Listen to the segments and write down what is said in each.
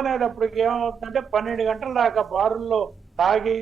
అనేటప్పటికి ఏమవుతుందంటే పన్నెండు గంటల దాకా బారుల్లో తాగి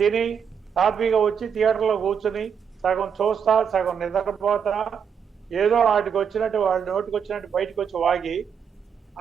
తిని హ్యాపీగా వచ్చి థియేటర్లో కూర్చుని సగం చూస్తా సగం నిద్రపోతా ఏదో వాటికి వచ్చినట్టు వాళ్ళ నోటికి వచ్చినట్టు బయటకు వచ్చి వాగి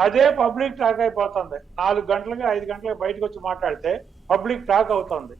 అదే పబ్లిక్ టాక్ అయిపోతుంది. నాలుగు గంటలకి ఐదు గంటలకి బయటకు వచ్చి మాట్లాడితే పబ్లిక్ టాక్ అవుతుంది.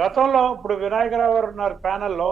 గతంలో ఇప్పుడు వినాయకరావు గారు ఉన్నారు ప్యానెల్లో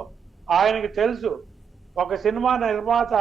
ఆయనకి తెలుసు ఒక సినిమా నిర్మాత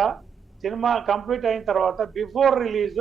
సినిమా కంప్లీట్ అయిన తర్వాత బిఫోర్ రిలీజ్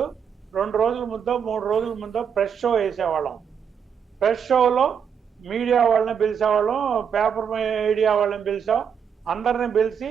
రెండు రోజుల ముందో మూడు రోజుల ముందో ప్రెస్ షో వేసేవాళ్ళం. ప్రెస్ షోలో మీడియా వాళ్ళని పిలిచేవాళ్ళం పేపర్ మీడియా వాళ్ళని పిలిచాం అందరిని పిలిచి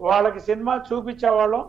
వాళ్ళకి సినిమా చూపించేవాళ్ళం.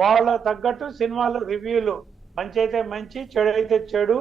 వాళ్ళ తగ్గట్టు సినిమాలు రివ్యూలు మంచి అయితే మంచి చెడు అయితే చెడు.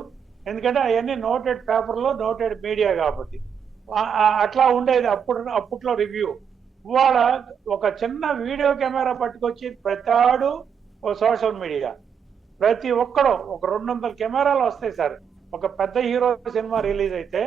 ఎందుకంటే అవన్నీ నోటెడ్ పేపర్లో నోటెడ్ మీడియా కాబట్టి. అట్లా ఉండేది అప్పుడు అప్పట్లో రివ్యూ. ఇవాళ ఒక చిన్న వీడియో కెమెరా పట్టుకొచ్చి ప్రతాడు ఓ సోషల్ మీడియా. ప్రతి ఒక్కడు ఒక రెండు వందల కెమెరాలు వస్తాయి సార్. ఒక పెద్ద హీరో సినిమా రిలీజ్ అయితే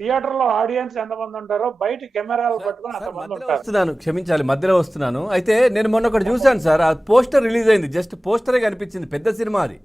థియేటర్లో ఆడియన్స్ ఎంతమంది ఉంటారో బయట కెమెరాలు పట్టుకొని అంతమంది ఉంటారు. వస్తున్నాను క్షమించాలి మధ్యలో వస్తున్నాను. అయితే నేను మొన్న ఒకటి చూశాను సార్ ఆ పోస్టర్ రిలీజ్ అయింది జస్ట్ పోస్టరే కనిపించింది పెద్ద సినిమా అది.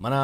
మన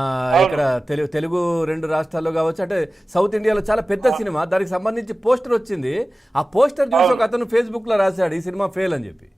ఇక్కడ తెలుగు తెలుగు రెండు రాష్ట్రాల్లో కావచ్చు అంటే సౌత్ ఇండియాలో చాలా పెద్ద సినిమా దానికి సంబంధించి పోస్టర్ వచ్చింది. ఆ పోస్టర్ చూసి ఒక అతను ఫేస్బుక్లో రాశాడు ఈ సినిమా ఫెయిల్ అని చెప్పి.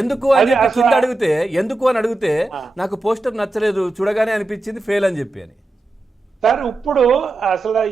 ఎందుకు అని కింద అడిగితే ఎందుకు అని అడిగితే. నాకు పోస్టర్ నచ్చలేదు చూడగానే అనిపించింది ఫెయిల్ అని చెప్పి అని. సార్ ఇప్పుడు అసలు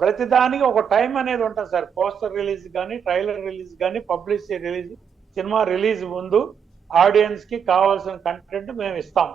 ప్రతిదానికి ఒక టైం అనేది ఉంటుంది సార్. పోస్టర్ రిలీజ్ కానీ ట్రైలర్ రిలీజ్ కానీ పబ్లిసిటీ రిలీజ్ సినిమా రిలీజ్ ముందు ఆడియన్స్కి కావాల్సిన కంటెంట్ మేము ఇస్తాం.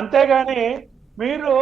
అంతేగాని మీరు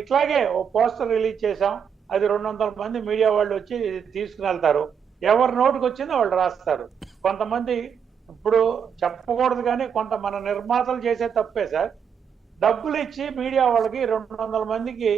ఇట్లాగే ఓ పోస్టర్ రిలీజ్ చేసాం అది రెండు వందల మంది మీడియా వాళ్ళు వచ్చి తీసుకుని వెళ్తారు. ఎవరి నోటికి వచ్చిందో వాళ్ళు రాస్తారు. కొంతమంది ఇప్పుడు చెప్పకూడదు కానీ కొంత మన నిర్మాతలు చేసే తప్పే సార్. డబ్బులు ఇచ్చి మీడియా వాళ్ళకి రెండు వందల మందికి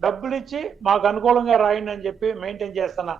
డబ్బులు ఇచ్చి మాకు అనుకూలంగా రాయండి అని చెప్పి మెయింటైన్ చేస్తున్నా.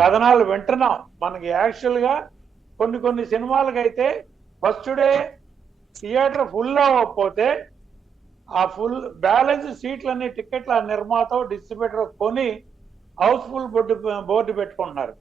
కథనాలు వింటున్నాం. మనకి యాక్చువల్గా కొన్ని కొన్ని సినిమాలకైతే ఫస్ట్ డే థియేటర్ ఫుల్ అవ్వకపోతే ఆ ఫుల్ బ్యాలెన్స్ సీట్లన్నీ టికెట్ల నిర్మాత డిస్ట్రిబ్యూటర్ కొని హౌస్ఫుల్ బోర్డు బోర్డు పెట్టుకుంటున్నారు.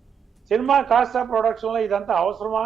సినిమా కాస్ట్ ఆఫ్ ప్రొడక్షన్లో ఇదంతా అవసరమా?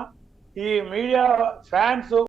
ఈ మీడియా ఫ్యాన్స్